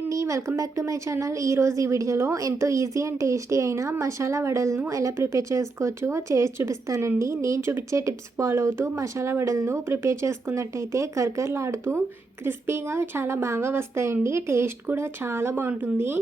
అండి welcome back to my channel. ఈరోజు ఈ వీడియోలో ఎంతో ఈజీ అండ్ టేస్టీ అయిన మసాలా వడలను ఎలా ప్రిపేర్ చేసుకోవచ్చో చేసి చూపిస్తానండి. నేను చూపించే టిప్స్ ఫాలో అవుతూ మసాలా వడలను ప్రిపేర్ చేసుకున్నట్టయితే కరకరలాడుతూ క్రిస్పీగా చాలా బాగా వస్తాయండి. టేస్ట్ కూడా చాలా బాగుంటుంది.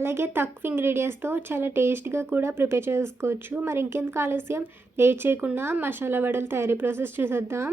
అలాగే తక్కువ ఇంగ్రీడియంట్స్తో చాలా టేస్ట్గా కూడా ప్రిపేర్ చేసుకోవచ్చు. మరి ఇంకెందుకు ఆలస్యం? లేట్ చేయకుండా మసాలా వడలు తయారీ ప్రాసెస్ చూసేద్దాం.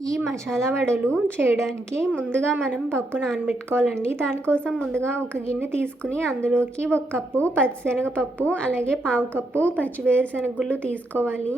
ఈ మసాలా వడలు చేయడానికి ముందుగా మనం పప్పు నానబెట్టుకోవాలండి. దానికోసం ముందుగా ఒక గిన్నె తీసుకుని అందులోకి ఒక కప్పు పచ్చిశనగపప్పు అలాగే పావు కప్పు పచ్చివేరుశనగుళ్ళు తీసుకోవాలి.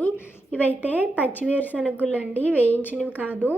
ఇవైతే పచ్చివేరుశనగుళ్ళు అండి వేయించినవి కాదు.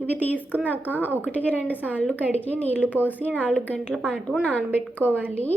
ఇవి తీసుకున్నాక ఒకటికి రెండు సార్లు కడిగి నీళ్ళు పోసి నాలుగు గంటల పాటు నానబెట్టుకోవాలి.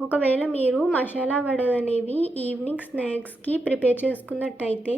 ఒకవేళ మీరు మసాలా వడలు అనేవి ఈవినింగ్ స్నాక్స్కి ప్రిపేర్ చేసుకున్నట్టయితే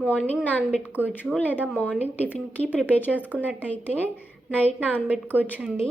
మార్నింగ్ నానబెట్టుకోవచ్చు లేదా మార్నింగ్ టిఫిన్కి ప్రిపేర్ చేసుకున్నట్టయితే నైట్ నానబెట్టుకోవచ్చు అండి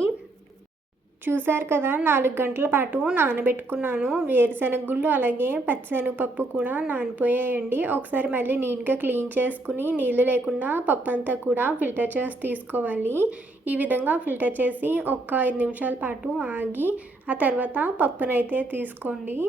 చూసారు కదా నాలుగు గంటల పాటు నానబెట్టుకున్నాను. వేరుశనగ గుళ్ళు అలాగే పచ్చిశనగపప్పు కూడా నానిపోయాయండి. ఒకసారి మళ్ళీ నీట్గా క్లీన్ చేసుకుని నీళ్ళు లేకుండా పప్పు అంతా కూడా ఫిల్టర్ చేసి తీసుకోవాలి. ఈ విధంగా ఫిల్టర్ చేసి ఒక ఐదు నిమిషాల పాటు ఆగి ఆ తర్వాత పప్పునైతే తీసుకోండి.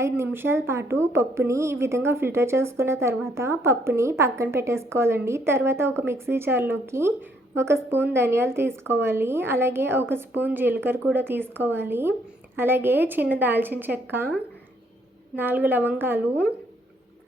ఐదు నిమిషాల పాటు పప్పుని ఈ విధంగా ఫిల్టర్ చేసుకున్న తర్వాత పప్పుని పక్కన పెట్టేసుకోవాలండి. తర్వాత ఒక మిక్సీ జార్లోకి ఒక స్పూన్ ధనియాలు తీసుకోవాలి. అలాగే ఒక స్పూన్ జీలకర్ర కూడా తీసుకోవాలి. అలాగే చిన్న దాల్చిన చెక్క నాలుగు లవంగాలు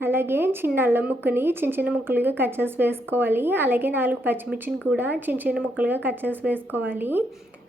అలాగే చిన్న అల్లం ముక్కని చిన్న చిన్న ముక్కలుగా కట్ చేసి వేసుకోవాలి. అలాగే నాలుగు పచ్చిమిర్చిని కూడా చిన్న చిన్న ముక్కలుగా కట్ చేసి వేసుకోవాలి.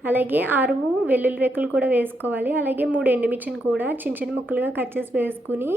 అలాగే ఆరు వెల్లుల్లి రెక్కలు కూడా వేసుకోవాలి. అలాగే మూడు ఎండుమిర్చిని కూడా చిన్న చిన్న ముక్కలుగా కట్ చేసి వేసుకుని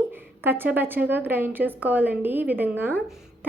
కచ్చబచ్చగా గ్రైండ్ చేసుకోవాలండి ఈ విధంగా.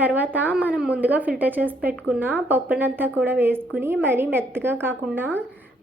తర్వాత మనం ముందుగా ఫిల్టర్ చేసి పెట్టుకున్న పప్పునంతా కూడా వేసుకుని మరీ మెత్తగా కాకుండా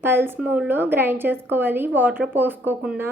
పల్స్ మూడ్లో గ్రైండ్ చేసుకోవాలి. వాటర్ పోసుకోకుండా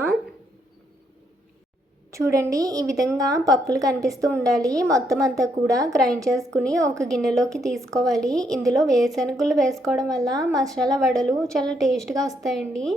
చూడండి ఈ విధంగా పప్పులు కనిపిస్తూ ఉండాలి. మొత్తం అంతా కూడా గ్రైండ్ చేసుకుని ఒక గిన్నెలోకి తీసుకోవాలి. ఇందులో వేరుశనగలు వేసుకోవడం వల్ల మసాలా వడలు చాలా టేస్ట్గా వస్తాయండి.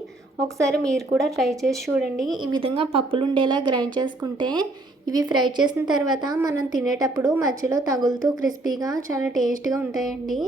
ఒకసారి మీరు కూడా ట్రై చేసి చూడండి. ఈ విధంగా పప్పులు ఉండేలా గ్రైండ్ చేసుకుంటే ఇవి ఫ్రై చేసిన తర్వాత మనం తినేటప్పుడు మధ్యలో తగులుతూ క్రిస్పీగా చాలా టేస్ట్గా ఉంటాయండి.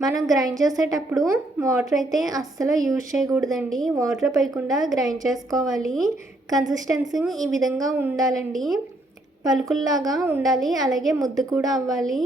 మనం గ్రైండ్ చేసేటప్పుడు వాటర్ అయితే అస్సలు యూజ్ చేయకూడదండి. వాటర్ పోయకుండా గ్రైండ్ చేసుకోవాలి. కన్సిస్టెన్సీ ఈ విధంగా ఉండాలండి. పలుకుల్లాగా ఉండాలి అలాగే ముద్దు కూడా అవ్వాలి.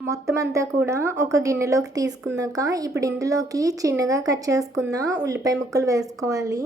మొత్తం అంతా కూడా ఒక గిన్నెలోకి తీసుకున్నాక ఇప్పుడు ఇందులోకి చిన్నగా కట్ చేసుకున్న ఉల్లిపాయ ముక్కలు వేసుకోవాలి.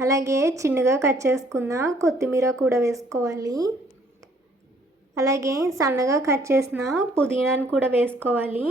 అలాగే చిన్నగా కట్ చేసుకున్న కొత్తిమీర కూడా వేసుకోవాలి. అలాగే సన్నగా కట్ చేసిన పుదీనాను కూడా వేసుకోవాలి.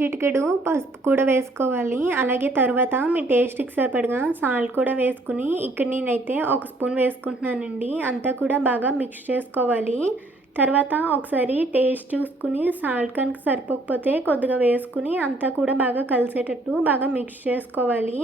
చిటికెడు పసుపు కూడా వేసుకోవాలి. అలాగే తర్వాత మీ టేస్ట్కి సరిపడగా సాల్ట్ కూడా వేసుకుని ఇక్కడ నేనైతే ఒక స్పూన్ వేసుకుంటున్నానండి. అంతా కూడా బాగా మిక్స్ చేసుకోవాలి. తర్వాత ఒకసారి టేస్ట్ చూసుకుని సాల్ట్ కనుక సరిపోకపోతే కొద్దిగా వేసుకుని అంతా కూడా బాగా కలిసేటట్టు బాగా మిక్స్ చేసుకోవాలి.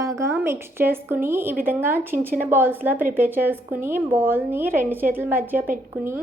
బాగా మిక్స్ చేసుకుని ఈ విధంగా చిన్న చిన్న బాల్స్లా ప్రిపేర్ చేసుకుని బాల్ని రెండు చేతుల మధ్య పెట్టుకుని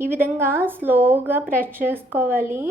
ఈ విధంగా స్లోగా ప్రెస్ చేసుకోవాలి.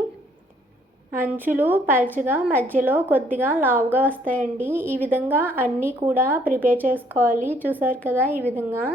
అంచులు పలుచగా మధ్యలో కొద్దిగా లావుగా వస్తాయండి. ఈ విధంగా అన్నీ కూడా ప్రిపేర్ చేసుకోవాలి. చూసారు కదా ఈ విధంగా.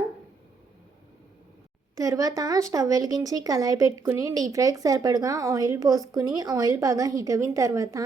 తర్వాత స్టవ్ వెలిగించి కళాయి పెట్టుకుని డీప్ ఫ్రైకి సరిపడగా ఆయిల్ పోసుకుని ఆయిల్ బాగా హీట్ అయిన తర్వాత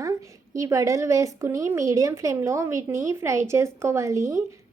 ఈ వడలు వేసుకుని మీడియం ఫ్లేమ్లో వీటిని ఫ్రై చేసుకోవాలి.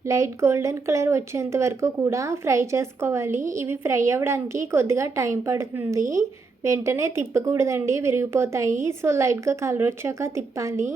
లైట్ గోల్డెన్ కలర్ వచ్చేంత వరకు కూడా ఫ్రై చేసుకోవాలి. ఇవి ఫ్రై అవ్వడానికి కొద్దిగా టైం పడుతుంది. వెంటనే తిప్పకూడదండి విరిగిపోతాయి. సో లైట్గా కలర్ వచ్చాక తిప్పాలి.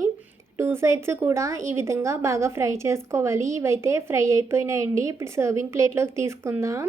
టూ సైడ్స్ కూడా ఈ విధంగా బాగా ఫ్రై చేసుకోవాలి. ఇవైతే ఫ్రై అయిపోయినాయండి. ఇప్పుడు సర్వింగ్ ప్లేట్లోకి తీసుకుందాం.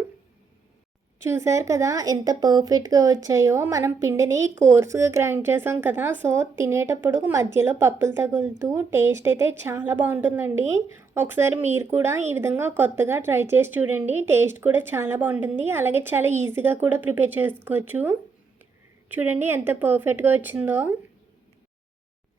చూసారు కదా ఎంత పర్ఫెక్ట్గా వచ్చాయో. మనం పిండిని కోర్సుగా గ్రైండ్ చేసాం కదా సో తినేటప్పుడు మధ్యలో పప్పులు తగులుతూ టేస్ట్ అయితే చాలా బాగుంటుందండి. ఒకసారి మీరు కూడా ఈ విధంగా కొత్తగా ట్రై చేసి చూడండి టేస్ట్ కూడా చాలా బాగుంటుంది. అలాగే చాలా ఈజీగా కూడా ప్రిపేర్ చేసుకోవచ్చు. చూడండి ఎంత పర్ఫెక్ట్గా వచ్చిందో.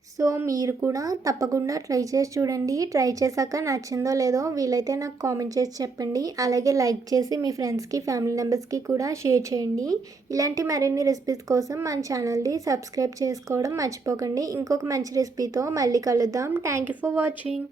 సో మీరు కూడా తప్పకుండా ట్రై చేసి చూడండి. ట్రై చేశాక నచ్చిందో లేదో వీలైతే నాకు కామెంట్ చేసి చెప్పండి. అలాగే లైక్ చేసి మీ ఫ్రెండ్స్కి ఫ్యామిలీ మెంబర్స్కి కూడా షేర్ చేయండి. ఇలాంటి మరిన్ని రెసిపీస్ కోసం మన ఛానల్ని సబ్స్క్రైబ్ చేసుకోవడం మర్చిపోకండి. ఇంకొక మంచి రెసిపీతో మళ్ళీ కలుద్దాం. Thank you for watching.